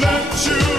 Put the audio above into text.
let you